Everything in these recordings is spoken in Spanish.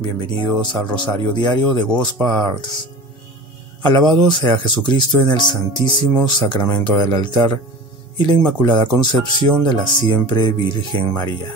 Bienvenidos al Rosario Diario de Gospa. Alabado sea Jesucristo en el Santísimo Sacramento del altar y la Inmaculada Concepción de la Siempre Virgen María.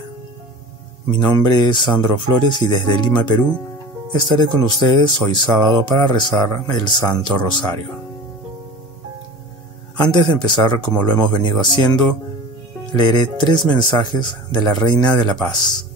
Mi nombre es Sandro Flores y desde Lima, Perú, estaré con ustedes hoy sábado para rezar el Santo Rosario. Antes de empezar, como lo hemos venido haciendo, leeré tres mensajes de la Reina de la Paz.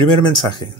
Primer mensaje.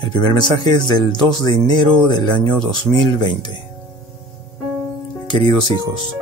El primer mensaje es del 2 de enero del año 2020. Queridos hijos,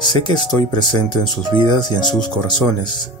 sé que estoy presente en sus vidas y en sus corazones.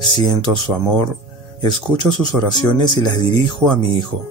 Siento su amor, escucho sus oraciones y las dirijo a mi hijo.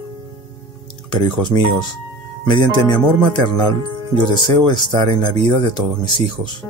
Pero hijos míos, mediante mi amor maternal, yo deseo estar en la vida de todos mis hijos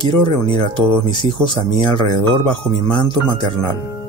quiero reunir a todos mis hijos a mi alrededor bajo mi manto maternal.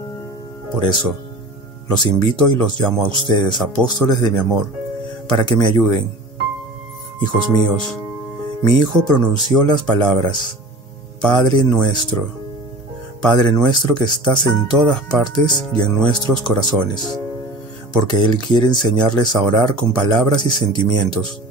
Por eso, los invito y los llamo a ustedes apóstoles de mi amor, para que me ayuden. Hijos míos, mi hijo pronunció las palabras, Padre nuestro, Padre nuestro que estás en todas partes y en nuestros corazones, porque Él quiere enseñarles a orar con palabras y sentimientos.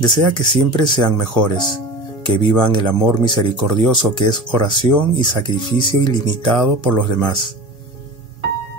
Desea que siempre sean mejores, que vivan el amor misericordioso que es oración y sacrificio ilimitado por los demás.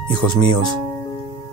Hijos míos,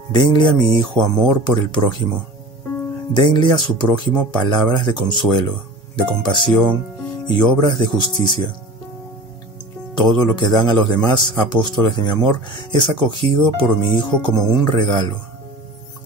denle a mi hijo amor por el prójimo. Denle a su prójimo palabras de consuelo, de compasión y obras de justicia. Todo lo que dan a los demás apóstoles de mi amor es acogido por mi Hijo como un regalo.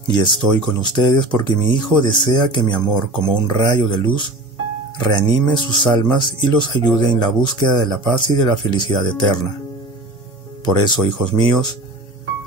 Y estoy con ustedes porque mi Hijo desea que mi amor, como un rayo de luz, reanime sus almas y los ayude en la búsqueda de la paz y de la felicidad eterna. Por eso, hijos míos,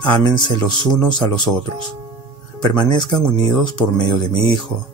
ámense los unos a los otros, permanezcan unidos por medio de mi Hijo,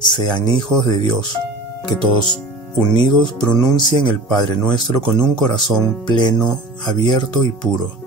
sean hijos de Dios, que todos unidos pronuncien el Padre nuestro con un corazón pleno, abierto y puro.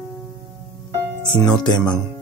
Y no teman.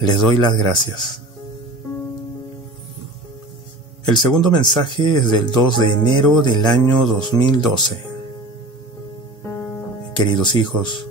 Les doy las gracias. El segundo mensaje es del 2 de enero del año 2012. Queridos hijos,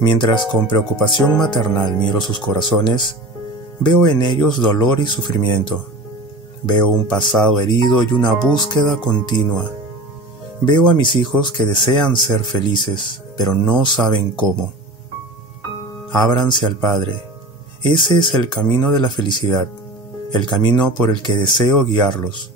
mientras con preocupación maternal miro sus corazones, veo en ellos dolor y sufrimiento. Veo un pasado herido y una búsqueda continua. Veo a mis hijos que desean ser felices, pero no saben cómo. Ábranse al Padre. Ese es el camino de la felicidad el camino por el que deseo guiarlos.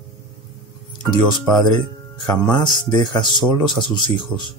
Dios Padre jamás deja solos a sus hijos,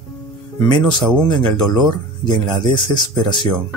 menos aún en el dolor y en la desesperación.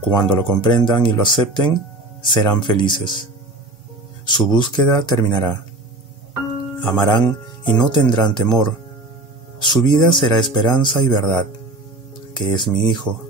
Cuando lo comprendan y lo acepten, serán felices. Su búsqueda terminará. Amarán y no tendrán temor. Su vida será esperanza y verdad, que es mi Hijo.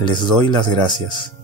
Les doy las gracias.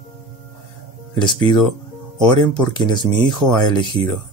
Les pido Oren por quienes mi Hijo ha elegido.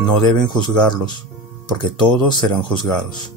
No deben juzgarlos, porque todos serán juzgados.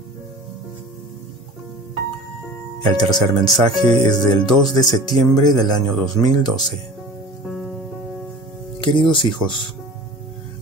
El tercer mensaje es del 2 de septiembre del año 2012. Queridos hijos,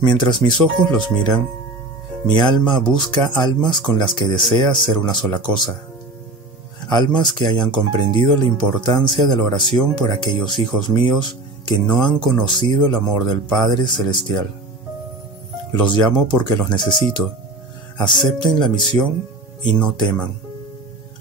mientras mis ojos los miran, mi alma busca almas con las que desea ser una sola cosa, almas que hayan comprendido la importancia de la oración por aquellos hijos míos que no han conocido el amor del Padre Celestial. Los llamo porque los necesito. Acepten la misión y no teman.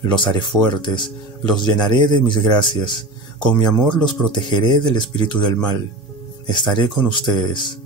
Los haré fuertes, los llenaré de mis gracias, con mi amor los protegeré del espíritu del mal. Estaré con ustedes.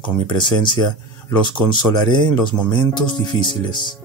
Con mi presencia los consolaré en los momentos difíciles.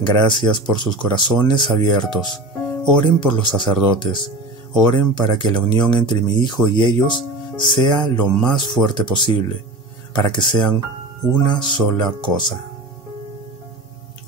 Gracias por sus corazones abiertos. Oren por los sacerdotes, Oren para que la unión entre mi Hijo y ellos sea lo más fuerte posible, para que sean una sola cosa.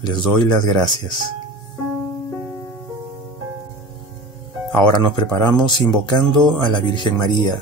Les doy las gracias. Ahora nos preparamos invocando a la Virgen María,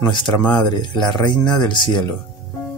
nuestra Madre, la Reina del Cielo,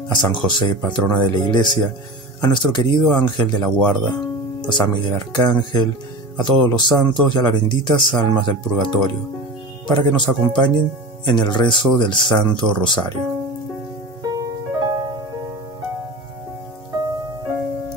a San José, patrona de la Iglesia, a nuestro querido ángel de la guarda, a San Miguel Arcángel, a todos los santos y a las benditas almas del purgatorio para que nos acompañen en el rezo del Santo Rosario.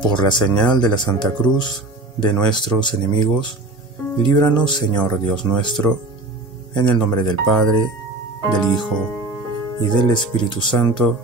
Por la señal de la Santa Cruz de nuestros enemigos, Líbranos, Señor Dios nuestro, en el nombre del Padre, del Hijo y del Espíritu Santo.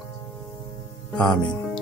Amén.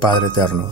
Padre eterno,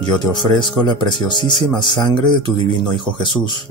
yo te ofrezco la preciosísima sangre de tu divino Hijo Jesús,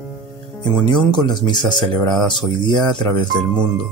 en unión con las misas celebradas hoy día a través del mundo,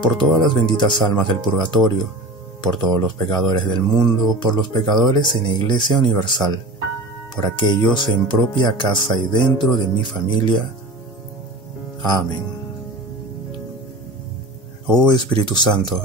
por todas las benditas almas del purgatorio, por todos los pecadores del mundo, por los pecadores en la Iglesia Universal por aquellos en propia casa y dentro de mi familia. Amén. Oh Espíritu Santo,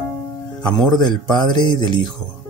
amor del Padre y del Hijo,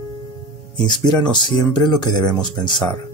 inspíranos siempre lo que debemos pensar,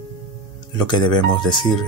lo que debemos decir,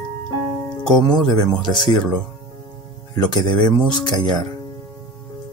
cómo debemos decirlo, lo que debemos callar,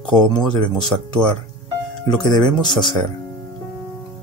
cómo debemos actuar, lo que debemos hacer.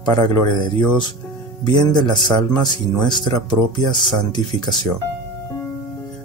Para gloria de Dios, bien de las almas y nuestra propia santificación.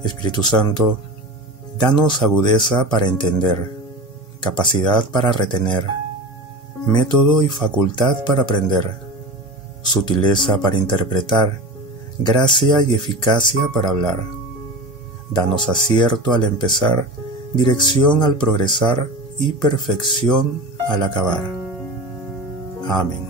Espíritu Santo, danos agudeza para entender, capacidad para retener, método y facultad para aprender, sutileza para interpretar, gracia y eficacia para hablar. Danos acierto al empezar, dirección al progresar y perfección al acabar. Amén.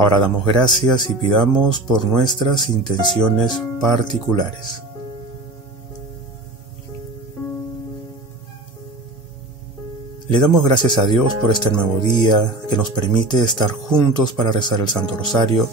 Ahora damos gracias y pidamos por nuestras intenciones particulares. Le damos gracias a Dios por este nuevo día que nos permite estar juntos para rezar el Santo Rosario,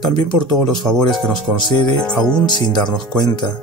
también por todos los favores que nos concede aún sin darnos cuenta,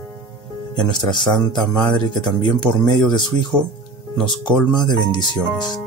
y a nuestra Santa Madre que también por medio de su Hijo nos colma de bendiciones.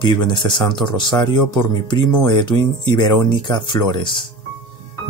Pido en este Santo Rosario por mi primo Edwin y Verónica Flores.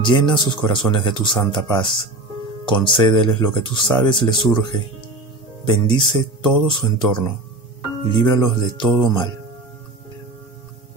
Llena sus corazones de tu santa paz. Concédeles lo que tú sabes les surge. Bendice todo su entorno. Líbralos de todo mal.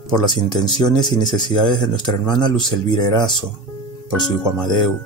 Por las intenciones y necesidades de nuestra hermana Luz Elvira Erazo, por su hijo Amadeu.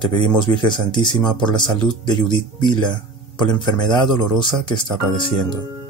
Te pedimos, Virgen Santísima, por la salud de Judith Vila, por la enfermedad dolorosa que está padeciendo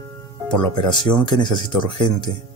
por la operación que necesita urgente.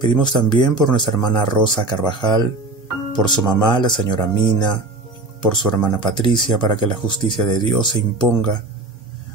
Pedimos también por nuestra hermana Rosa Carvajal, por su mamá, la señora Mina, por su hermana Patricia, para que la justicia de Dios se imponga,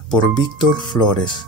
por Víctor Flores.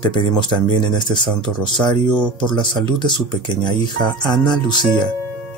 Te pedimos también en este Santo Rosario por la salud de su pequeña hija Ana Lucía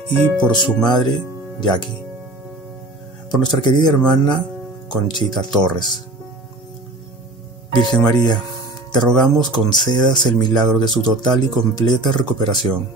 y por su madre Jackie. Por nuestra querida hermana Conchita Torres. Virgen María, te rogamos concedas el milagro de su total y completa recuperación,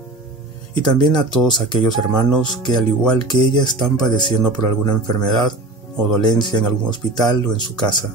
y también a todos aquellos hermanos que al igual que ella están padeciendo por alguna enfermedad o dolencia en algún hospital o en su casa.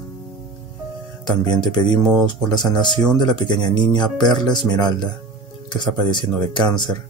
También te pedimos por la sanación de la pequeña niña Perla Esmeralda, que está padeciendo de cáncer,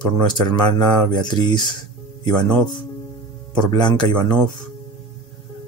por nuestra hermana Beatriz Ivanov, por Blanca Ivanov,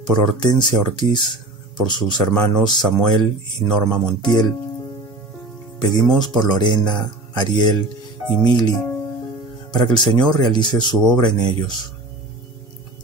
por Hortensia Ortiz, por sus hermanos Samuel y Norma Montiel. Pedimos por Lorena, Ariel y Mili, para que el Señor realice su obra en ellos.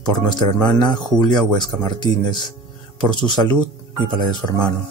Por nuestra hermana Julia Huesca Martínez, por su salud y para la de su hermano.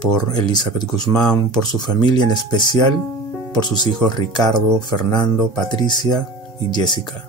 Por Elizabeth Guzmán, por su familia en especial, por sus hijos Ricardo, Fernando, Patricia y Jessica.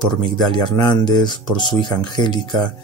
Por Migdalia Hernández, por su hija Angélica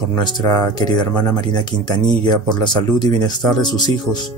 por nuestra querida hermana Marina Quintanilla, por la salud y bienestar de sus hijos,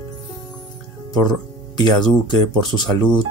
por Pia Duque, por su salud,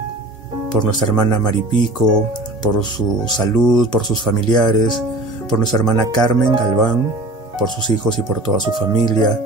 por nuestra hermana Maripico, por su salud, por sus familiares, por nuestra hermana Carmen Galván, por sus hijos y por toda su familia,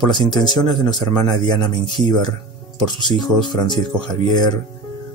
por las intenciones de nuestra hermana Diana Mengíbar, por sus hijos Francisco Javier,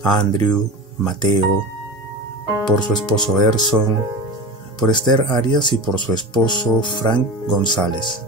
Andrew, Mateo, por su esposo Erson, por Esther Arias y por su esposo Frank González,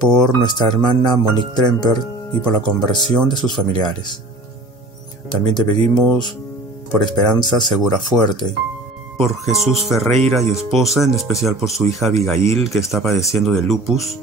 por nuestra hermana Monique Tremper y por la conversión de sus familiares. También te pedimos por Esperanza Segura Fuerte, por Jesús Ferreira y esposa, en especial por su hija Abigail, que está padeciendo de lupus,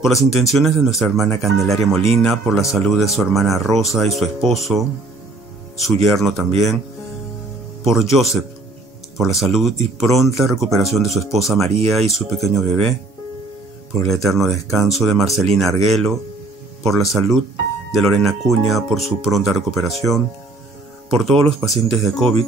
por las intenciones de nuestra hermana Candelaria Molina, por la salud de su hermana Rosa y su esposo, su yerno también, por Joseph, por la salud y pronta recuperación de su esposa María y su pequeño bebé, por el eterno descanso de Marcelina Arguelo, por la salud de Lorena Cuña, por su pronta recuperación, por todos los pacientes de COVID,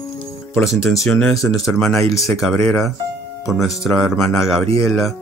por las intenciones de nuestra hermana Ilse Cabrera, por nuestra hermana Gabriela.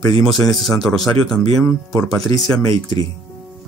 Pedimos en este Santo Rosario también por Patricia Meitri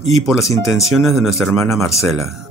y por las intenciones de nuestra hermana Marcela.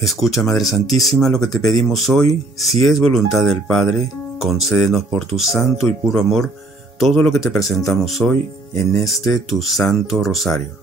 Escucha, Madre Santísima, lo que te pedimos hoy, si es voluntad del Padre, concédenos por tu santo y puro amor todo lo que te presentamos hoy en este tu Santo Rosario.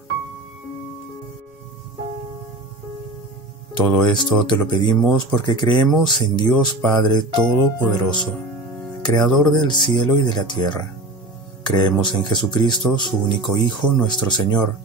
Todo esto te lo pedimos porque creemos en Dios Padre Todopoderoso, Creador del cielo y de la tierra. Creemos en Jesucristo, su único Hijo, nuestro Señor,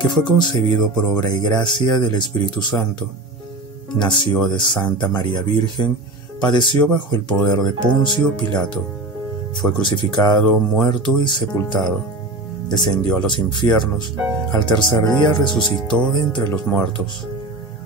que fue concebido por obra y gracia del Espíritu Santo Nació de Santa María Virgen, padeció bajo el poder de Poncio Pilato, fue crucificado, muerto y sepultado, descendió a los infiernos, al tercer día resucitó de entre los muertos,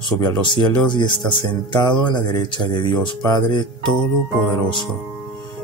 subió a los cielos y está sentado a la derecha de Dios Padre Todopoderoso,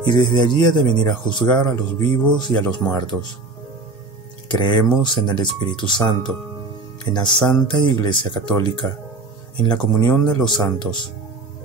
y desde allí ha de venir a juzgar a los vivos y a los muertos. Creemos en el Espíritu Santo, en la Santa Iglesia Católica, en la comunión de los santos,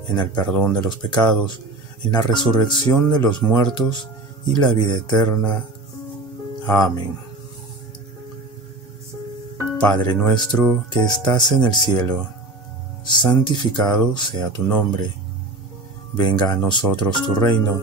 en el perdón de los pecados, en la resurrección de los muertos y la vida eterna. Amén. Padre nuestro que estás en el cielo, santificado sea tu nombre. Venga a nosotros tu reino,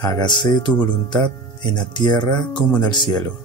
hágase tu voluntad en la tierra como en el cielo.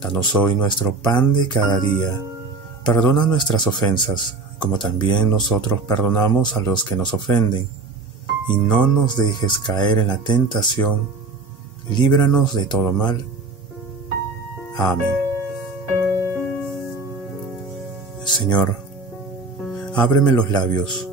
Danos hoy nuestro pan de cada día. Perdona nuestras ofensas como también nosotros perdonamos a los que nos ofenden, y no nos dejes caer en la tentación, líbranos de todo mal. Amén. Señor, ábreme los labios,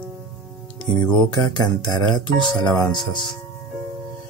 y mi boca cantará tus alabanzas.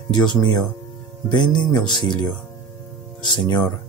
Dios mío, ven en mi auxilio. Señor,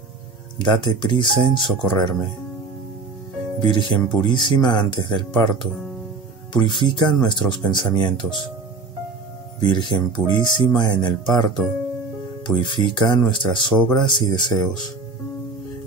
date prisa en socorrerme. Virgen purísima antes del parto, purifica nuestros pensamientos. Virgen purísima en el parto, purifica nuestras obras y deseos.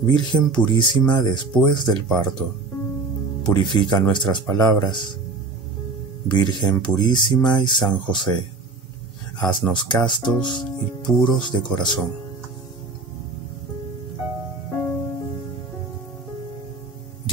Virgen purísima después del parto, purifica nuestras palabras. Virgen purísima y San José, haznos castos y puros de corazón.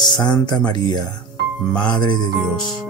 Santa María, Madre de Dios,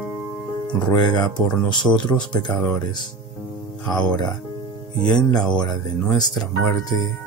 ruega por nosotros pecadores, ahora y en la hora de nuestra muerte.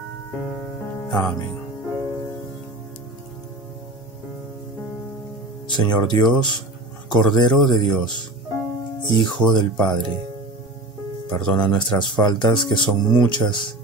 Amén. Señor Dios, Cordero de Dios, Hijo del Padre, perdona nuestras faltas que son muchas.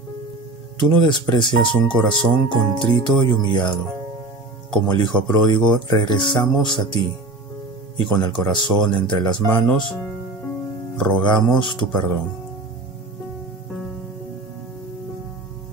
Tú no desprecias un corazón contrito y humillado como el Hijo pródigo, regresamos a ti y con el corazón entre las manos, rogamos tu perdón.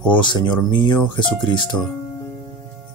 Oh Señor mío Jesucristo,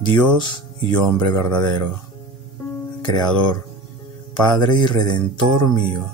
Dios y hombre verdadero, Creador, Padre y Redentor mío,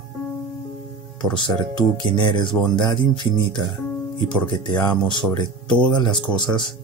por ser tú quien eres bondad infinita y porque te amo sobre todas las cosas,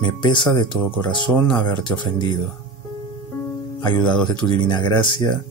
me pesa de todo corazón haberte ofendido. Ayudados de tu divina gracia,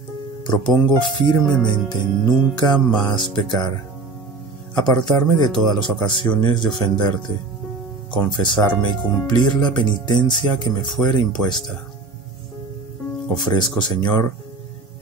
propongo firmemente nunca más pecar, apartarme de todas las ocasiones de ofenderte, confesarme y cumplir la penitencia que me fuera impuesta. Ofrezco, Señor,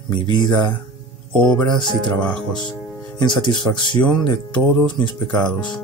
mi vida, obras y trabajos, en satisfacción de todos mis pecados.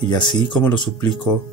Y así como lo suplico,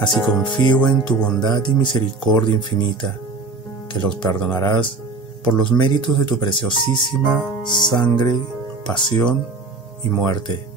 así confío en tu bondad y misericordia infinita, que los perdonarás por los méritos de tu preciosísima sangre, pasión y muerte,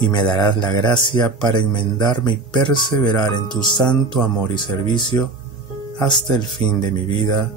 y me darás la gracia para enmendarme y perseverar en tu santo amor y servicio hasta el fin de mi vida.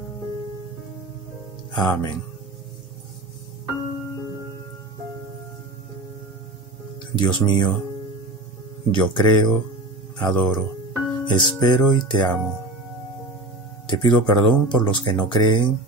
Amén. Dios mío, yo creo, adoro, espero y te amo. Te pido perdón por los que no creen,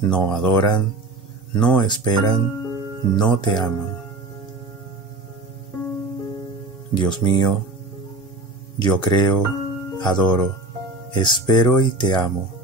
no adoran, no esperan, no te aman. Dios mío, yo creo, adoro, espero y te amo.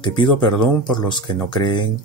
Te pido perdón por los que no creen,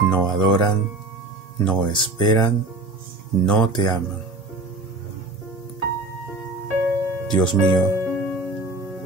no adoran, no esperan, no te aman. Dios mío,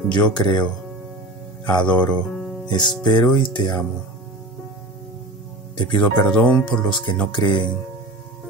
yo creo, adoro, espero y te amo. Te pido perdón por los que no creen,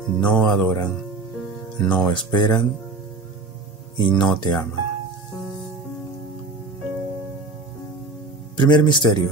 no adoran, no esperan, y no te aman. Primer misterio,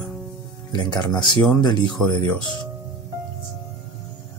la encarnación del Hijo de Dios.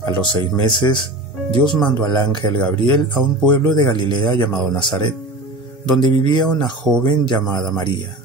A los seis meses, Dios mandó al ángel Gabriel a un pueblo de Galilea llamado Nazaret, donde vivía una joven llamada María.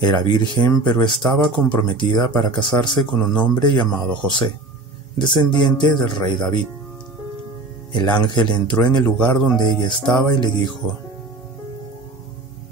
Era virgen, pero estaba comprometida para casarse con un hombre llamado José, descendiente del rey David. El ángel entró en el lugar donde ella estaba y le dijo,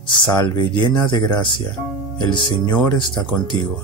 Salve llena de gracia, el Señor está contigo.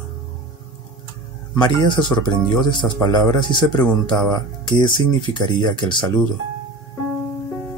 María se sorprendió de estas palabras y se preguntaba qué significaría aquel saludo.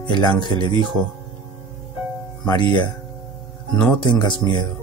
El ángel le dijo, María, no tengas miedo,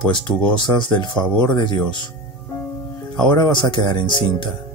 pues tú gozas del favor de Dios. Ahora vas a quedar encinta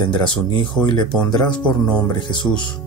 Tendrás un hijo y le pondrás por nombre Jesús.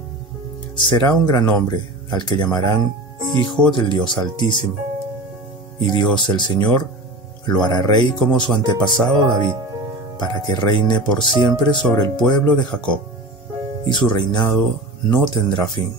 Será un gran hombre al que llamarán Hijo del Dios Altísimo. Y Dios el Señor lo hará rey como su antepasado David, para que reine por siempre sobre el pueblo de Jacob, y su reinado no tendrá fin.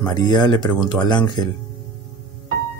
María le preguntó al ángel,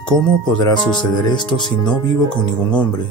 ¿Cómo podrá suceder esto si no vivo con ningún hombre?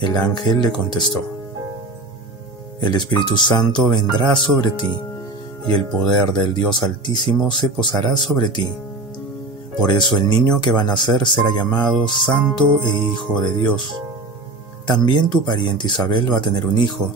El ángel le contestó, el Espíritu Santo vendrá sobre ti, y el poder del Dios Altísimo se posará sobre ti. Por eso el niño que va a nacer será llamado Santo e Hijo de Dios. También tu pariente Isabel va a tener un hijo,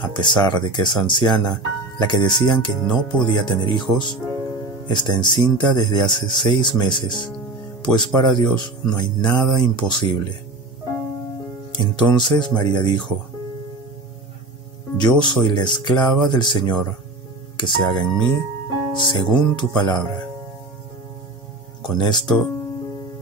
a pesar de que es anciana, la que decían que no podía tener hijos, está encinta desde hace seis meses, pues para Dios no hay nada imposible. Entonces María dijo, yo soy la esclava del Señor, que se haga en mí según tu palabra. Con esto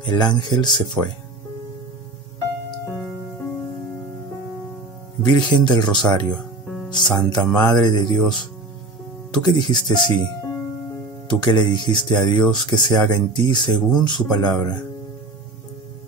el ángel se fue. Virgen del Rosario, Santa Madre de Dios, tú que dijiste sí, tú que le dijiste a Dios que se haga en ti según su palabra,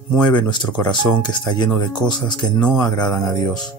mueve nuestro corazón que está lleno de cosas que no agradan a Dios.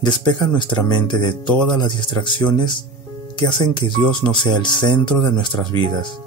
Despeja nuestra mente de todas las distracciones que hacen que Dios no sea el centro de nuestras vidas,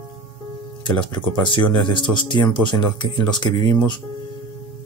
que las preocupaciones de estos tiempos en los que, en los que vivimos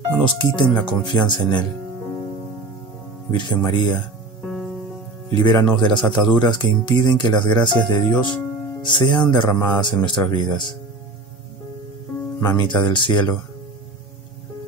no nos quiten la confianza en Él. Virgen María, libéranos de las ataduras que impiden que las gracias de Dios sean derramadas en nuestras vidas. Mamita del cielo,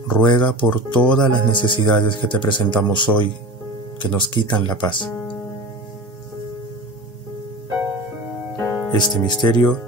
ruega por todas las necesidades que te presentamos hoy que nos quitan la paz. Este misterio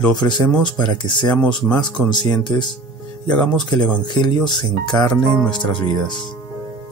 lo ofrecemos para que seamos más conscientes y hagamos que el Evangelio se encarne en nuestras vidas,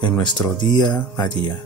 en nuestro día a día.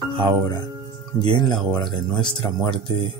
ahora y en la hora de nuestra muerte.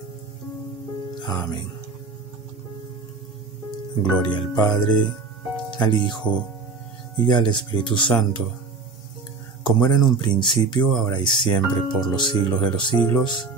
Amén. Gloria al Padre, al Hijo y al Espíritu Santo, como era en un principio, ahora y siempre, por los siglos de los siglos.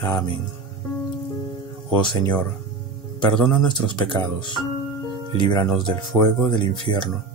Amén. Oh Señor, perdona nuestros pecados, líbranos del fuego del infierno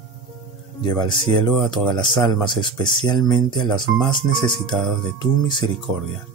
Lleva al cielo a todas las almas, especialmente a las más necesitadas de tu misericordia.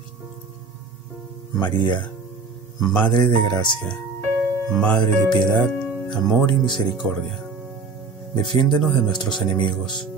María, Madre de Gracia, Madre de Piedad, Amor y Misericordia, defiéndenos de nuestros enemigos,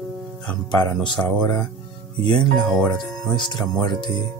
ampáranos ahora y en la hora de nuestra muerte.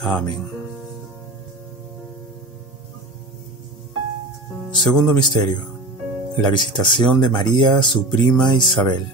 Amén. Segundo Misterio la visitación de María su prima Isabel.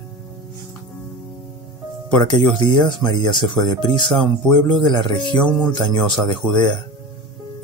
Por aquellos días María se fue deprisa a un pueblo de la región montañosa de Judea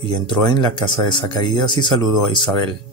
y entró en la casa de Zacarías y saludó a Isabel.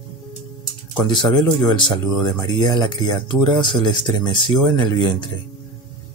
Cuando Isabel oyó el saludo de María, la criatura se le estremeció en el vientre,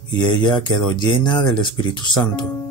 y ella quedó llena del Espíritu Santo.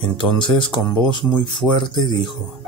Entonces con voz muy fuerte dijo,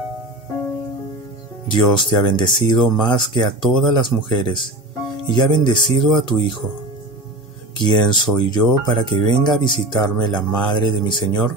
Dios te ha bendecido más que a todas las mujeres, y ha bendecido a tu Hijo. ¿Quién soy yo para que venga a visitarme la madre de mi Señor?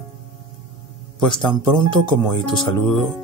Pues tan pronto como oí tu saludo,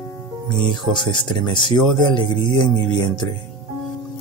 mi hijo se estremeció de alegría en mi vientre.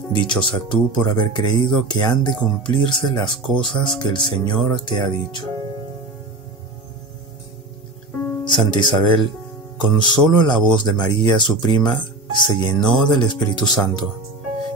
Dichosa tú por haber creído que han de cumplirse las cosas que el Señor te ha dicho. Santa Isabel, con solo la voz de María, su prima, se llenó del Espíritu Santo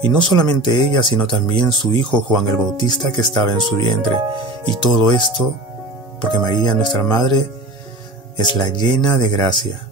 y no solamente ella, sino también su hijo Juan el Bautista que estaba en su vientre. Y todo esto porque María, nuestra Madre, es la llena de gracia.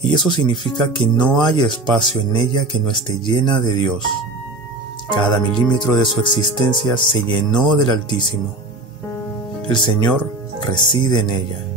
Y eso significa que no hay espacio en ella que no esté llena de Dios. Cada milímetro de su existencia se llenó del Altísimo. El Señor reside en ella.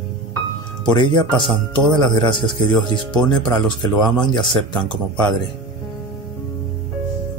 Por ella pasan todas las gracias que Dios dispone para los que lo aman y aceptan como Padre.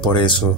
Por eso,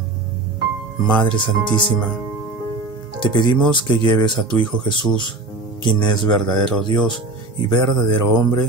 Madre Santísima, te pedimos que lleves a tu Hijo Jesús, quien es verdadero Dios y verdadero hombre,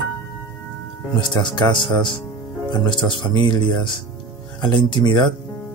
nuestras casas, a nuestras familias, a la intimidad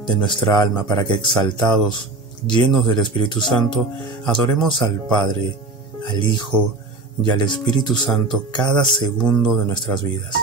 de nuestra alma, para que exaltados, llenos del Espíritu Santo, adoremos al Padre, al Hijo y al Espíritu Santo cada segundo de nuestras vidas.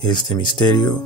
Este misterio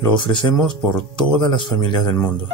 lo ofrecemos por todas las familias del mundo.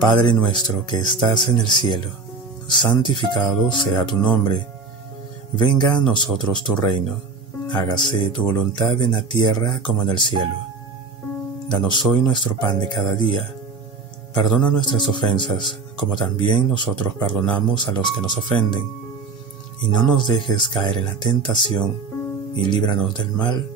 Padre nuestro que estás en el cielo, santificado sea tu nombre. Venga a nosotros tu reino. Hágase tu voluntad en la tierra como en el cielo. Danos hoy nuestro pan de cada día. Perdona nuestras ofensas, como también nosotros perdonamos a los que nos ofenden y no nos dejes caer en la tentación, y líbranos del mal.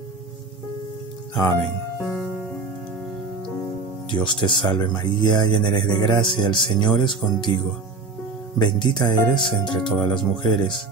Amén. Dios te salve María, llena eres de gracia, el Señor es contigo. Bendita eres entre todas las mujeres,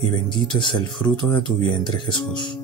y bendito es el fruto de tu vientre Jesús.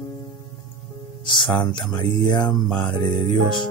Santa María, Madre de Dios,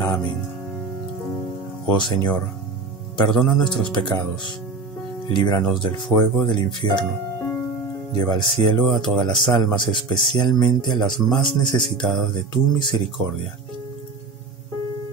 Amén. Oh Señor, perdona nuestros pecados líbranos del fuego del infierno. Lleva al cielo a todas las almas, especialmente a las más necesitadas de tu misericordia.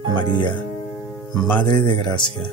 María, Madre de Gracia,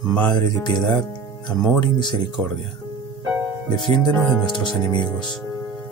Madre de Piedad, Amor y Misericordia, defiéndenos de nuestros enemigos,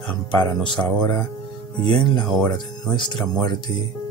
ampáranos ahora y en la hora de nuestra muerte.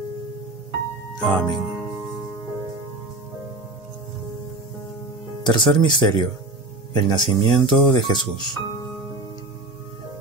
Amén. Tercer Misterio el nacimiento de Jesús.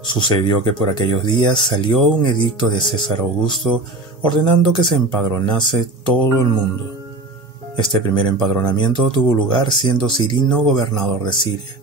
Sucedió que por aquellos días salió un edicto de César Augusto ordenando que se empadronase todo el mundo. Este primer empadronamiento tuvo lugar siendo Cirino gobernador de Siria.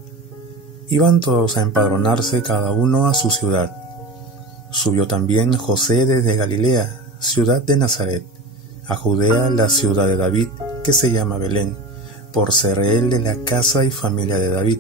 Iban todos a empadronarse cada uno a su ciudad. Subió también José desde Galilea, ciudad de Nazaret, a Judea, la ciudad de David, que se llama Belén por ser él de la casa y familia de David,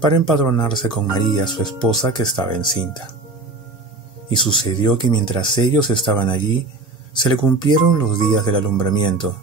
para empadronarse con María, su esposa, que estaba encinta. Y sucedió que mientras ellos estaban allí, se le cumplieron los días del alumbramiento,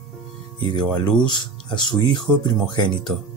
y dio a luz a su hijo primogénito.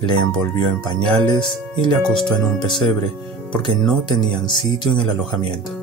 Le envolvió en pañales y le acostó en un pesebre, porque no tenían sitio en el alojamiento.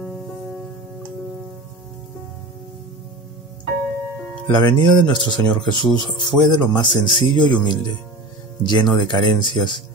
La venida de nuestro Señor Jesús fue de lo más sencillo y humilde, lleno de carencias.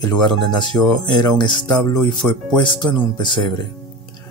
El lugar donde nació era un establo y fue puesto en un pesebre.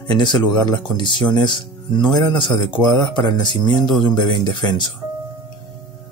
En ese lugar las condiciones no eran las adecuadas para el nacimiento de un bebé indefenso.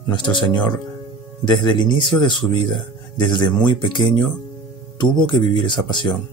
Nuestro Señor, desde el inicio de su vida, desde muy pequeño, tuvo que vivir esa pasión.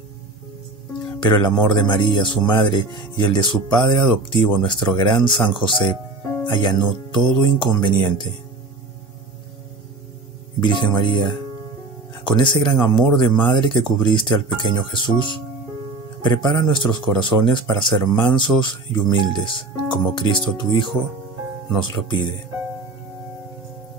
Pero el amor de María, su madre, y el de su padre adoptivo, nuestro gran San José, allanó todo inconveniente. Virgen María, con ese gran amor de madre que cubriste al pequeño Jesús, prepara nuestros corazones para ser mansos y humildes, como Cristo tu Hijo nos lo pide.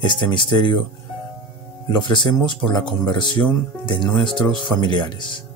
Este misterio lo ofrecemos por la conversión de nuestros familiares.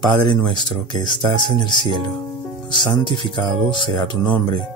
Padre nuestro que estás en el cielo, santificado sea tu nombre,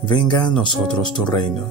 venga a nosotros tu reino,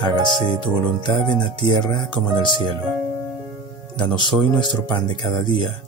hágase tu voluntad en la tierra como en el cielo. Danos hoy nuestro pan de cada día,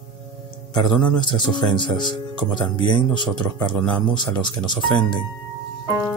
perdona nuestras ofensas como también nosotros perdonamos a los que nos ofenden,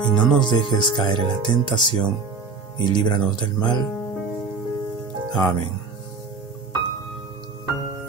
y no nos dejes caer en la tentación, y líbranos del mal. Amén.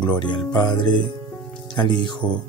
Gloria al Padre, al Hijo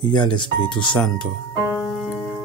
y al Espíritu Santo,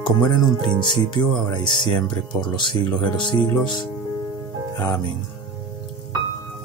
como era en un principio, ahora y siempre, por los siglos de los siglos. Amén.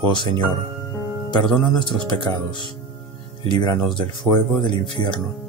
Oh Señor, perdona nuestros pecados, líbranos del fuego del infierno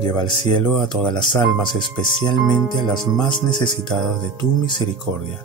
Lleva al cielo a todas las almas, especialmente a las más necesitadas de tu misericordia.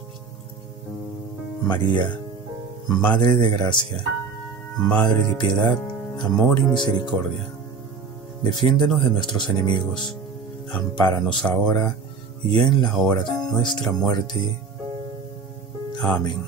María, Madre de Gracia, Madre de Piedad, Amor y Misericordia, defiéndenos de nuestros enemigos, ampáranos ahora y en la hora de nuestra muerte. Amén.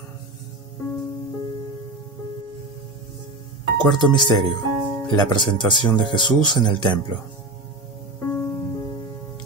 Cuarto Misterio. La presentación de Jesús en el templo.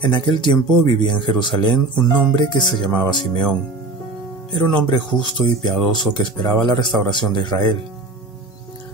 En aquel tiempo vivía en Jerusalén un hombre que se llamaba Simeón. Era un hombre justo y piadoso que esperaba la restauración de Israel.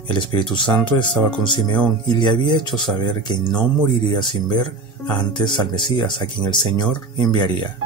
El Espíritu Santo estaba con Simeón y le había hecho saber que no moriría sin ver antes al Mesías, a quien el Señor enviaría.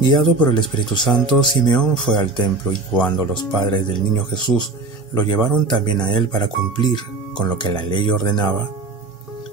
Guiado por el Espíritu Santo, Simeón fue al templo y cuando los padres del niño Jesús lo llevaron también a él para cumplir con lo que la ley ordenaba,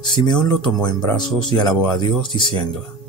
Simeón lo tomó en brazos y alabó a Dios diciendo,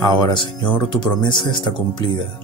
Ahora Señor, tu promesa está cumplida.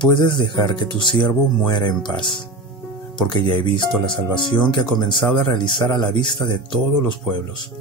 Puedes dejar que tu siervo muera en paz, porque ya he visto la salvación que ha comenzado a realizar a la vista de todos los pueblos,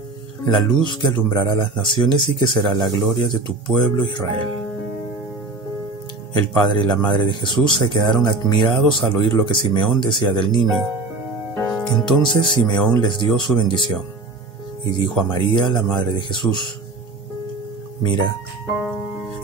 la luz que alumbrará las naciones y que será la gloria de tu pueblo Israel. El padre y la madre de Jesús se quedaron admirados al oír lo que Simeón decía del niño. Entonces Simeón les dio su bendición y dijo a María, la madre de Jesús, Mira,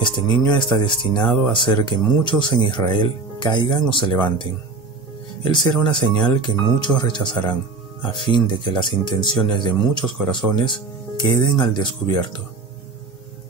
este niño está destinado a hacer que muchos en Israel caigan o se levanten. Él será una señal que muchos rechazarán, a fin de que las intenciones de muchos corazones queden al descubierto.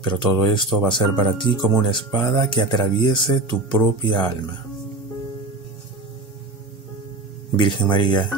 Pero todo esto va a ser para ti como una espada que atraviese tu propia alma. Virgen María,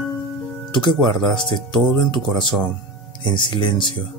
tú que guardaste todo en tu corazón, en silencio,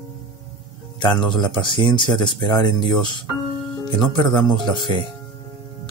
danos la paciencia de esperar en Dios que no perdamos la fe,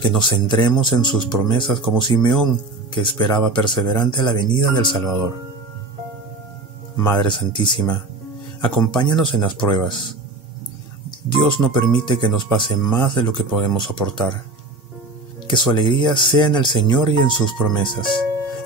que nos centremos en sus promesas como Simeón, que esperaba perseverante la venida del Salvador. Madre Santísima, acompáñanos en las pruebas. Dios no permite que nos pase más de lo que podemos soportar. Que su alegría sea en el Señor y en sus promesas,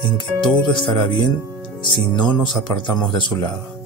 en que todo estará bien si no nos apartamos de su lado.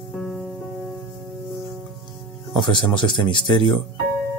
Ofrecemos este misterio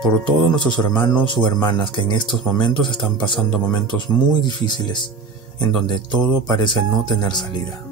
por todos nuestros hermanos o hermanas que en estos momentos están pasando momentos muy difíciles, en donde todo parece no tener salida.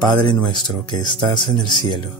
Padre nuestro que estás en el cielo,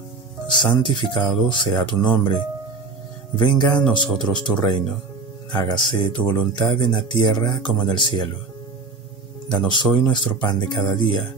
santificado sea tu nombre, venga a nosotros tu reino, hágase tu voluntad en la tierra como en el cielo. Danos hoy nuestro pan de cada día,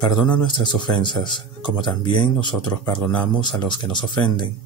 perdona nuestras ofensas, como también nosotros perdonamos a los que nos ofenden.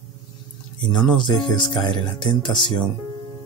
Y no nos dejes caer en la tentación,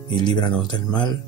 y líbranos del mal.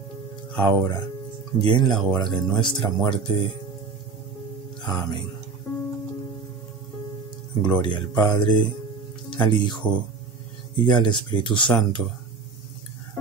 ahora y en la hora de nuestra muerte. Amén. Gloria al Padre, al Hijo y al Espíritu Santo,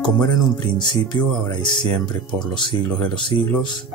como era en un principio, ahora y siempre, por los siglos de los siglos.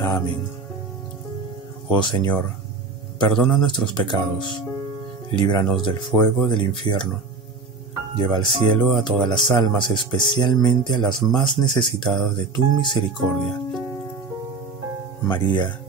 Amén. Oh Señor, perdona nuestros pecados, líbranos del fuego del infierno, lleva al cielo a todas las almas, especialmente a las más necesitadas de tu misericordia. María,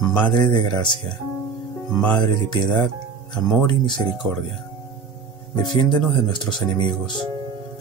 Madre de Gracia, Madre de Piedad, Amor y Misericordia, defiéndenos de nuestros enemigos,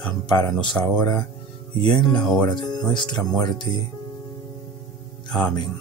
ampáranos ahora y en la hora de nuestra muerte. Amén.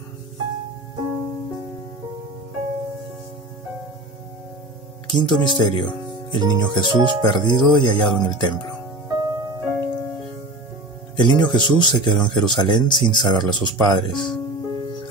Quinto Misterio. El Niño Jesús perdido y hallado en el templo. El niño Jesús se quedó en Jerusalén sin saberlo a sus padres.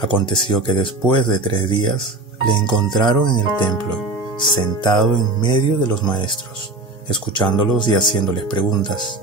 Aconteció que después de tres días le encontraron en el templo, sentado en medio de los maestros, escuchándolos y haciéndoles preguntas.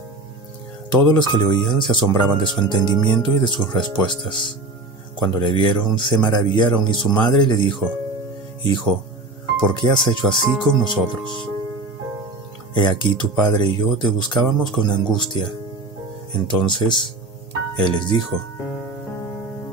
Todos los que le oían se asombraban de su entendimiento y de sus respuestas. Cuando le vieron, se maravillaron y su madre le dijo, Hijo, ¿por qué has hecho así con nosotros? He aquí tu padre y yo te buscábamos con angustia. Entonces él les dijo,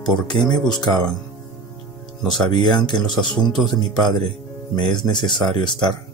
¿por qué me buscaban? ¿No sabían que en los asuntos de mi padre me es necesario estar?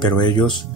Pero ellos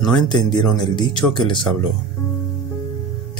no entendieron el dicho que les habló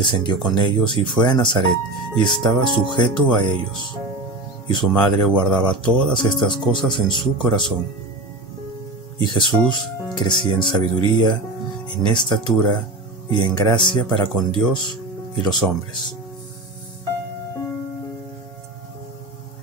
descendió con ellos y fue a Nazaret y estaba sujeto a ellos. Y su madre guardaba todas estas cosas en su corazón. Y Jesús crecía en sabiduría, en estatura y en gracia para con Dios y los hombres.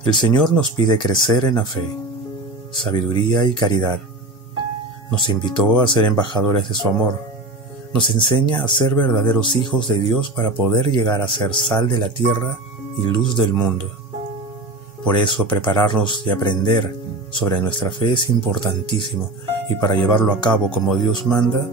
El Señor nos pide crecer en la fe, sabiduría y caridad. Nos invitó a ser embajadores de su amor nos enseña a ser verdaderos hijos de Dios para poder llegar a ser sal de la tierra y luz del mundo. Por eso prepararnos y aprender sobre nuestra fe es importantísimo y para llevarlo a cabo como Dios manda,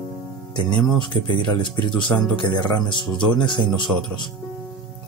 tenemos que pedir al Espíritu Santo que derrame sus dones en nosotros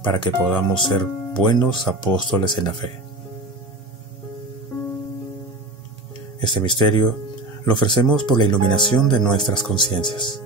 para que podamos ser buenos apóstoles en la fe. Este misterio lo ofrecemos por la iluminación de nuestras conciencias.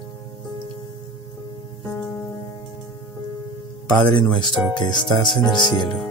Padre nuestro que estás en el cielo,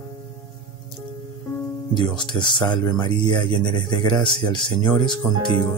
Dios te salve María, llena eres de gracia, el Señor es contigo.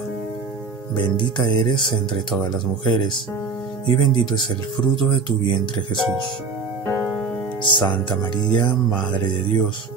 Bendita eres entre todas las mujeres, y bendito es el fruto de tu vientre Jesús. Santa María, Madre de Dios,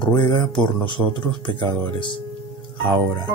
ruega por nosotros pecadores, ahora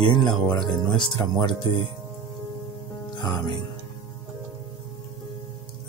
y en la hora de nuestra muerte. Amén.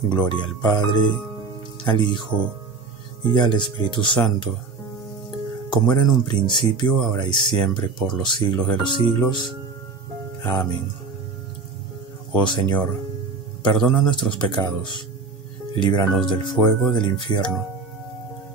Gloria al Padre, al Hijo y al Espíritu Santo, como era en un principio, ahora y siempre, por los siglos de los siglos. Amén. Oh Señor, perdona nuestros pecados, líbranos del fuego del infierno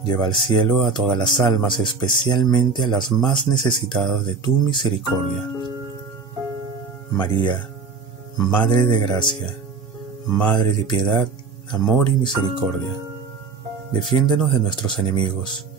Lleva al cielo a todas las almas, especialmente a las más necesitadas de tu misericordia. María, Madre de Gracia, Madre de Piedad, Amor y Misericordia, defiéndenos de nuestros enemigos,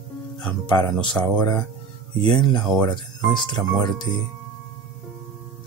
ampáranos ahora y en la hora de nuestra muerte.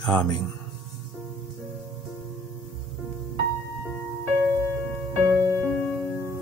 Amén.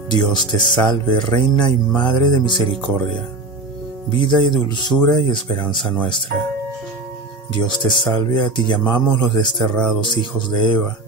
Dios te salve, Reina y Madre de Misericordia, vida y dulzura y esperanza nuestra. Dios te salve, a ti llamamos los desterrados hijos de Eva,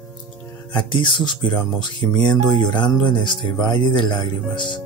a ti suspiramos gimiendo y llorando en este valle de lágrimas.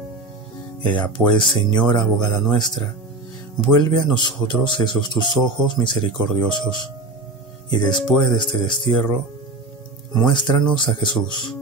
Ea pues, Señora, abogada nuestra, vuelve a nosotros esos tus ojos misericordiosos, y después de este destierro, muéstranos a Jesús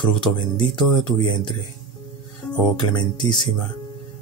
fruto bendito de tu vientre, oh clementísima,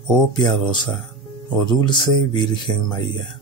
oh piadosa, oh dulce Virgen María.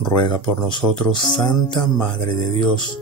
Ruega por nosotros, Santa Madre de Dios,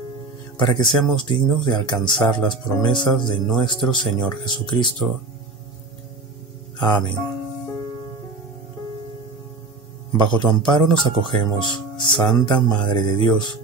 para que seamos dignos de alcanzar las promesas de nuestro Señor Jesucristo. Amén. Bajo tu amparo nos acogemos, Santa Madre de Dios,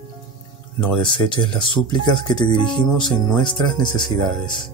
no deseches las súplicas que te dirigimos en nuestras necesidades.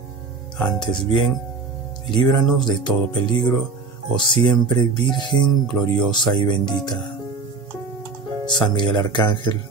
Antes bien, líbranos de todo peligro, oh siempre Virgen gloriosa y bendita. San Miguel Arcángel,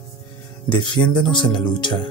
defiéndenos en la lucha,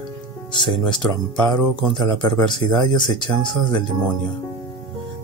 sé nuestro amparo contra la perversidad y acechanzas del demonio.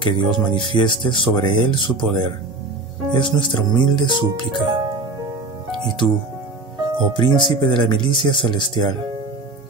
Que Dios manifieste sobre él su poder, es nuestra humilde súplica. Y tú, oh príncipe de la milicia celestial,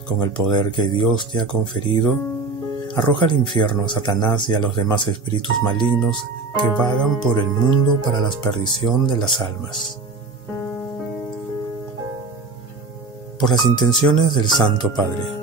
con el poder que Dios te ha conferido, arroja al infierno a Satanás y a los demás espíritus malignos que vagan por el mundo para la perdición de las almas. Por las intenciones del Santo Padre.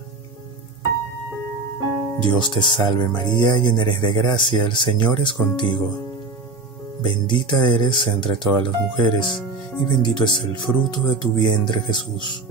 Dios te salve María, llena eres de gracia, el Señor es contigo. Bendita eres entre todas las mujeres, y bendito es el fruto de tu vientre Jesús.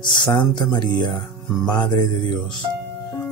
Santa María, Madre de Dios,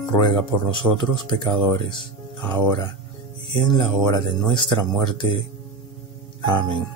ruega por nosotros pecadores, ahora y en la hora de nuestra muerte. Amén.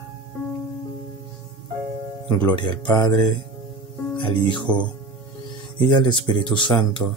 Gloria al Padre, al Hijo y al Espíritu Santo,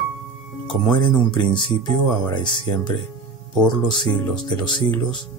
como era en un principio, ahora y siempre, por los siglos de los siglos.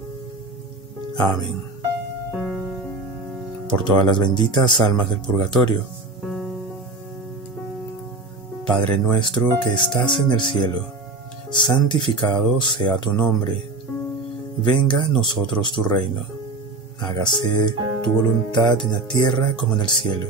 Amén. Por todas las benditas almas del purgatorio, Padre nuestro que estás en el cielo, santificado sea tu nombre. Venga a nosotros tu reino. Hágase tu voluntad en la tierra como en el cielo.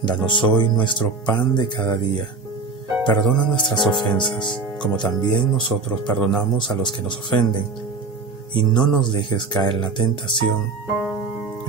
Danos hoy nuestro pan de cada día. Perdona nuestras ofensas, como también nosotros perdonamos a los que nos ofenden. Y no nos dejes caer en la tentación.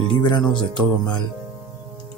Líbranos de todo mal.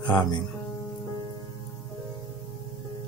Amén.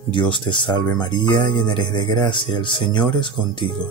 Dios te salve María, llena eres de gracia, el Señor es contigo.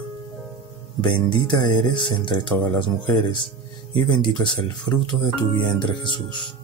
Bendita eres entre todas las mujeres, y bendito es el fruto de tu vientre Jesús.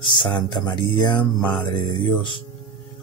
Santa María, Madre de Dios,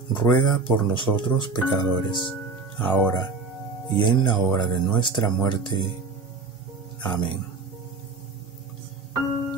ruega por nosotros pecadores, ahora y en la hora de nuestra muerte. Amén.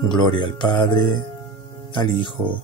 Gloria al Padre, al Hijo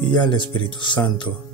y al Espíritu Santo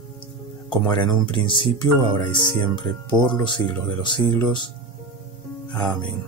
como era en un principio, ahora y siempre, por los siglos de los siglos. Amén.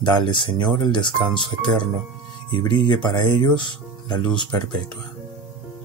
Dale, Señor, el descanso eterno, y brille para ellos la luz perpetua.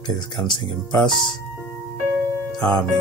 Que descansen en paz. Amén.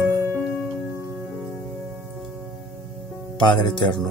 Padre eterno,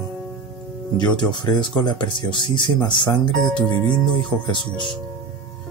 yo te ofrezco la preciosísima sangre de tu divino Hijo Jesús,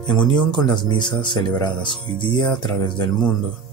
en unión con las misas celebradas hoy día a través del mundo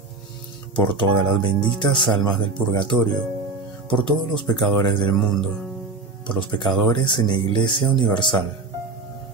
por todas las benditas almas del purgatorio, por todos los pecadores del mundo, por los pecadores en la Iglesia Universal,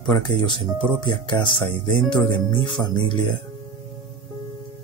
por aquellos en propia casa y dentro de mi familia.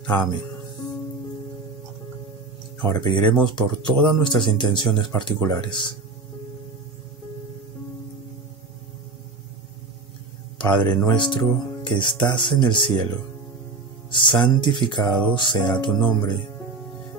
Amén. Ahora pediremos por todas nuestras intenciones particulares. Padre nuestro que estás en el cielo, santificado sea tu nombre,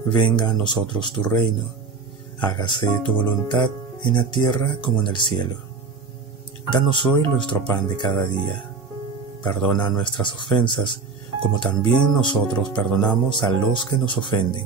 venga a nosotros tu reino, hágase tu voluntad en la tierra como en el cielo. Danos hoy nuestro pan de cada día, perdona nuestras ofensas, como también nosotros perdonamos a los que nos ofenden.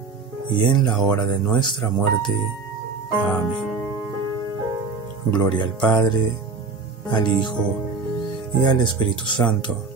y en la hora de nuestra muerte. Amén. Gloria al Padre, al Hijo y al Espíritu Santo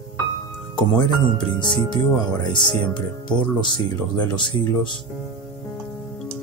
como era en un principio, ahora y siempre, por los siglos de los siglos.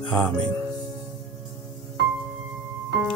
Amén.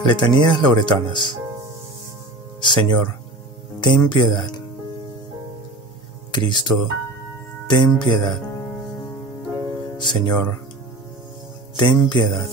Letanías lauretanas. Señor, ten piedad. Cristo, ten piedad. Señor, ten piedad.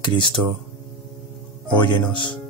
Cristo, óyenos.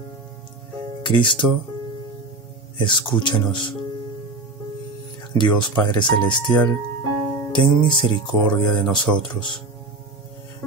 Cristo, escúchanos. Dios Padre Celestial, ten misericordia de nosotros.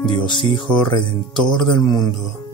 Dios Hijo Redentor del mundo,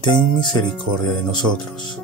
ten misericordia de nosotros.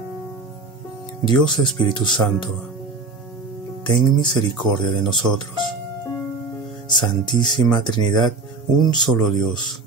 Dios Espíritu Santo, ten misericordia de nosotros. Santísima Trinidad, un solo Dios,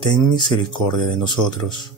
ten misericordia de nosotros.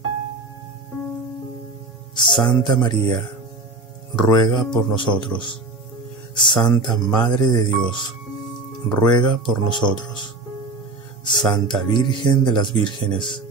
Santa María, ruega por nosotros. Santa Madre de Dios, ruega por nosotros. Santa Virgen de las Vírgenes,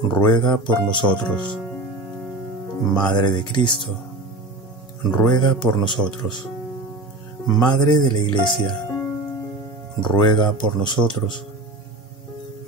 ruega por nosotros. Madre de Cristo, ruega por nosotros. Madre de la Iglesia, ruega por nosotros.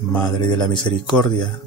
Madre de la Misericordia,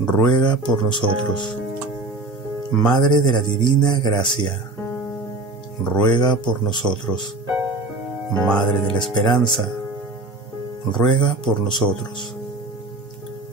ruega por nosotros. Madre de la Divina Gracia, ruega por nosotros. Madre de la Esperanza, ruega por nosotros.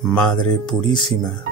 Madre Purísima,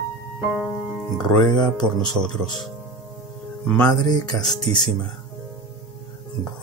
ruega por nosotros. Madre Castísima,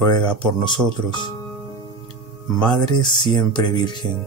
ruega por nosotros. Madre Siempre Virgen,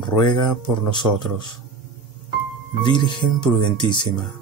ruega por nosotros. Virgen prudentísima,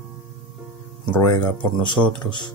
ruega por nosotros.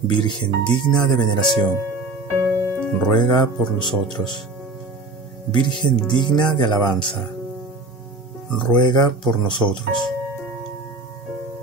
Virgen digna de veneración, ruega por nosotros. Virgen digna de alabanza, ruega por nosotros.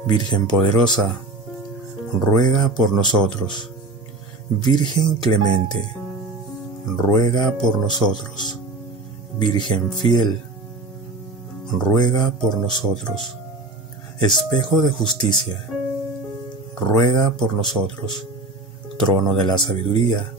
Virgen poderosa, ruega por nosotros. Virgen clemente, ruega por nosotros. Virgen fiel, ruega por nosotros. Espejo de justicia, ruega por nosotros. Trono de la sabiduría,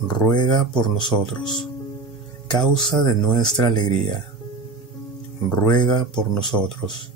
ruega por nosotros. Causa de nuestra alegría, ruega por nosotros.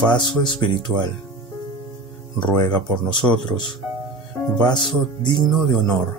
Vaso espiritual, ruega por nosotros. Vaso digno de honor,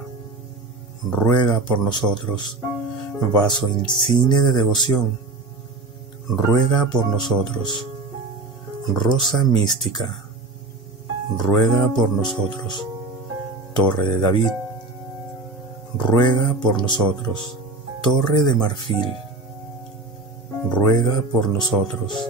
ruega por nosotros. Vaso insigne de devoción, ruega por nosotros. Rosa mística, ruega por nosotros. Torre de David, ruega por nosotros. Torre de marfil, ruega por nosotros.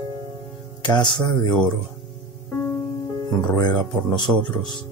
Casa de oro, ruega por nosotros.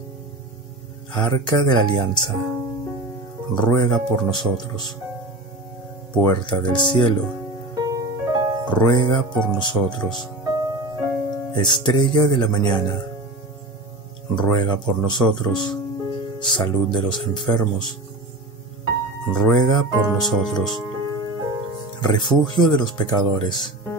Arca de la Alianza, ruega por nosotros. Puerta del cielo, ruega por nosotros. Estrella de la mañana, ruega por nosotros. Salud de los enfermos, ruega por nosotros. Refugio de los pecadores,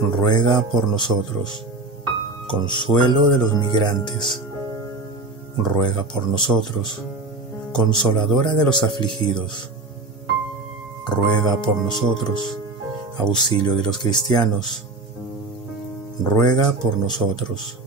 ruega por nosotros. Consuelo de los migrantes, ruega por nosotros. Consoladora de los afligidos, ruega por nosotros. Auxilio de los cristianos, ruega por nosotros.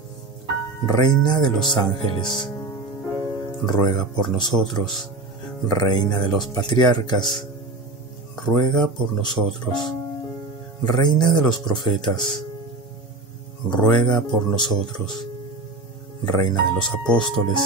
Reina de los ángeles, ruega por nosotros. Reina de los patriarcas, ruega por nosotros. Reina de los profetas, ruega por nosotros. Reina de los apóstoles,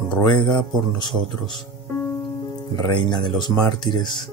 ruega por nosotros. Reina de los mártires,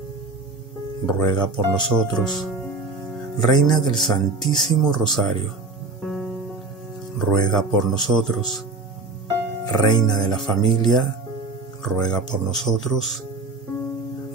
ruega por nosotros. Reina del Santísimo Rosario, ruega por nosotros. Reina de la familia, ruega por nosotros.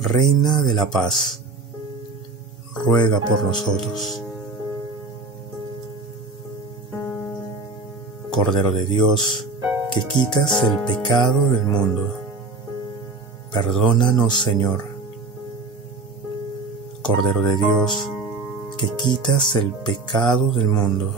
Reina de la paz, ruega por nosotros. Cordero de Dios, que quitas el pecado del mundo, perdónanos Señor. Cordero de Dios, que quitas el pecado del mundo,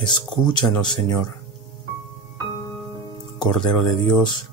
escúchanos Señor. Cordero de Dios,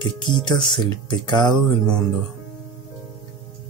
que quitas el pecado del mundo,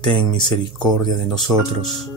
ten misericordia de nosotros.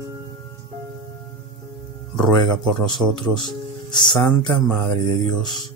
Ruega por nosotros, Santa Madre de Dios,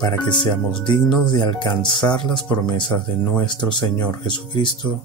para que seamos dignos de alcanzar las promesas de nuestro Señor Jesucristo.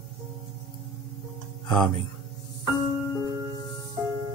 Amén.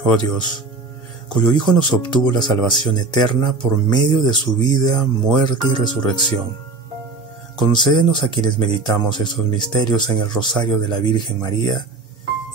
Oh Dios, cuyo Hijo nos obtuvo la salvación eterna por medio de su vida, muerte y resurrección. Concédenos a quienes meditamos estos misterios en el rosario de la Virgen María,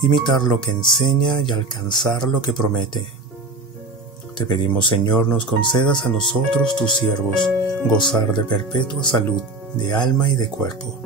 imitar lo que enseña y alcanzar lo que promete te pedimos, Señor, nos concedas a nosotros, tus siervos, gozar de perpetua salud de alma y de cuerpo,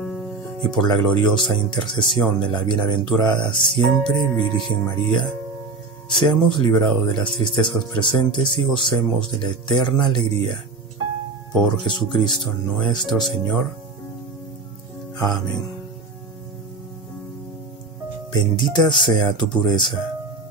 y por la gloriosa intercesión de la bienaventurada siempre Virgen María, seamos librados de las tristezas presentes y gocemos de la eterna alegría. Por Jesucristo nuestro Señor. Amén. Bendita sea tu pureza,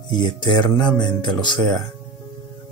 y eternamente lo sea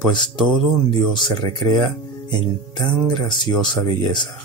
pues todo un Dios se recrea en tan graciosa belleza.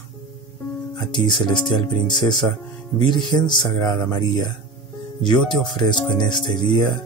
A ti, celestial princesa, Virgen Sagrada María, yo te ofrezco en este día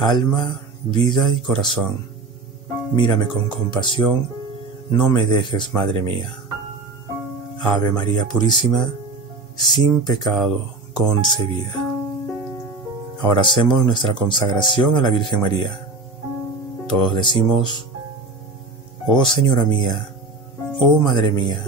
alma, vida y corazón. Mírame con compasión, no me dejes, Madre mía. Ave María Purísima, sin pecado concebida. Ahora hacemos nuestra consagración a la Virgen María. Todos decimos, oh Señora mía, oh Madre mía,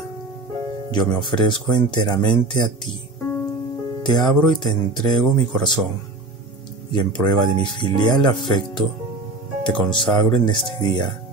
yo me ofrezco enteramente a ti. Te abro y te entrego mi corazón, y en prueba de mi filial afecto, te consagro en este día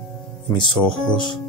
mis ojos,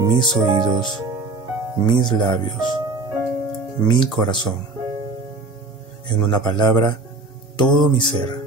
mis oídos, mis labios, mi corazón. En una palabra, todo mi ser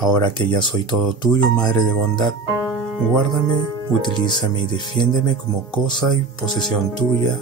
Ahora que ya soy todo tuyo, Madre de bondad, guárdame, utilízame y defiéndeme como cosa y posesión tuya.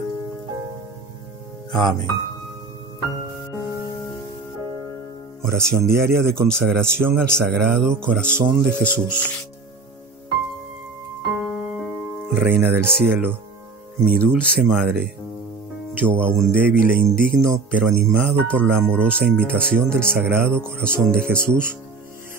Amén. Oración diaria de consagración al Sagrado Corazón de Jesús. Reina del cielo, mi dulce Madre, yo aún débil e indigno, pero animado por la amorosa invitación del Sagrado Corazón de Jesús,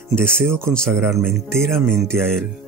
Deseo consagrarme enteramente a Él.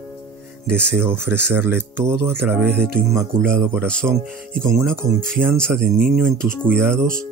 Deseo ofrecerle todo a través de tu inmaculado corazón y con una confianza de niño en tus cuidados,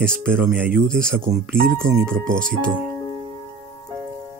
espero me ayudes a cumplir con mi propósito.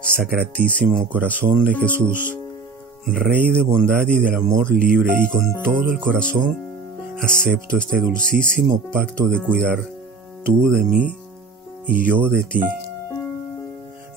Sacratísimo corazón de Jesús, Rey de bondad y del amor libre y con todo el corazón, acepto este dulcísimo pacto de cuidar tú de mí y yo de ti.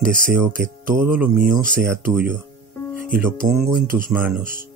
Deseo que todo lo mío sea tuyo, y lo pongo en tus manos.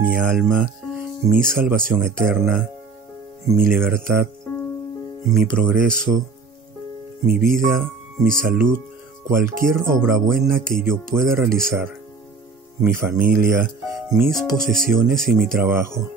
Mi alma, mi salvación eterna, mi libertad, mi progreso, mi vida, mi salud, cualquier obra buena que yo pueda realizar, mi familia, mis posesiones y mi trabajo,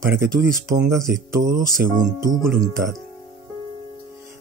para que tú dispongas de todo según tu voluntad.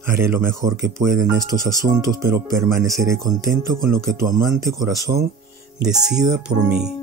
Haré lo mejor que pueda en estos asuntos, pero permaneceré contento con lo que tu amante corazón decida por mí.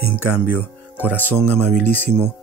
En cambio, corazón amabilísimo,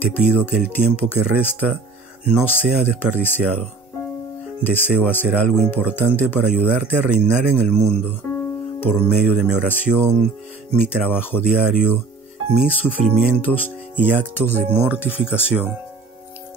te pido que el tiempo que resta no sea desperdiciado. Deseo hacer algo importante para ayudarte a reinar en el mundo, por medio de mi oración, mi trabajo diario, mis sufrimientos y actos de mortificación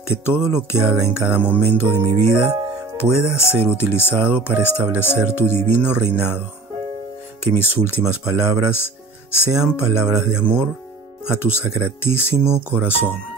que todo lo que haga en cada momento de mi vida pueda ser utilizado para establecer tu divino reinado. Que mis últimas palabras sean palabras de amor a tu sacratísimo corazón.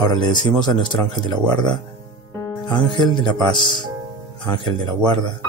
Ahora le decimos a nuestro ángel de la guarda, Ángel de la paz, Ángel de la guarda,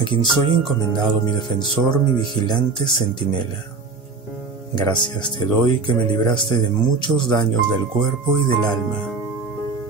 a quien soy encomendado mi defensor, mi vigilante centinela. Gracias te doy que me libraste de muchos daños del cuerpo y del alma.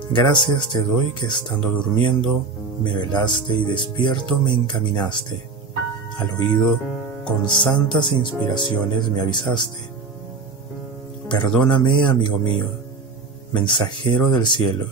Gracias te doy que estando durmiendo me velaste y despierto me encaminaste. Al oído, con santas inspiraciones me avisaste. Perdóname, amigo mío, mensajero del cielo,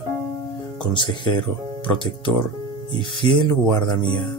consejero, protector y fiel guarda mía,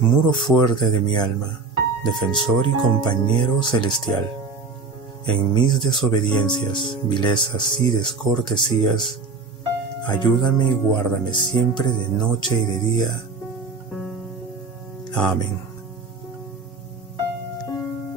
muro fuerte de mi alma, defensor y compañero celestial. En mis desobediencias, vilezas y descortesías, ayúdame y guárdame siempre de noche y de día. Amén.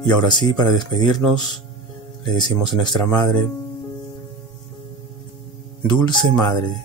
Y ahora sí, para despedirnos, le decimos a nuestra Madre, Dulce Madre,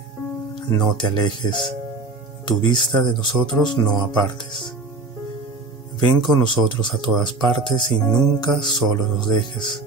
no te alejes, tu vista de nosotros no apartes. Ven con nosotros a todas partes y nunca solo nos dejes.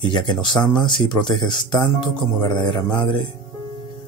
Y ya que nos amas y proteges tanto como verdadera Madre,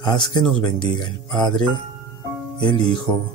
haz que nos bendiga el Padre, el Hijo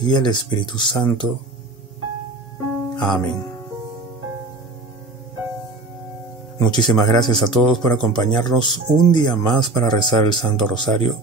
y el Espíritu Santo. Amén. Muchísimas gracias a todos por acompañarnos un día más para rezar el Santo Rosario.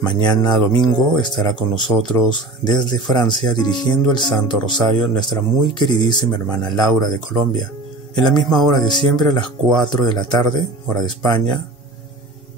Mañana domingo estará con nosotros desde Francia dirigiendo el Santo Rosario nuestra muy queridísima hermana Laura de Colombia, en la misma hora de siempre a las 4 de la tarde, hora de España,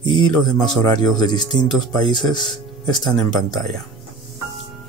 y los demás horarios de distintos países están en pantalla.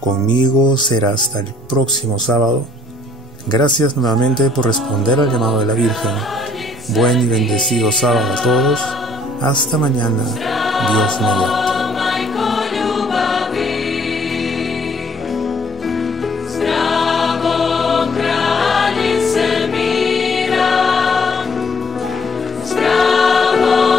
Conmigo será hasta el próximo sábado. Gracias nuevamente por responder al llamado de la Virgen Buen y bendecido sábado a todos. Hasta mañana. Dios mediante.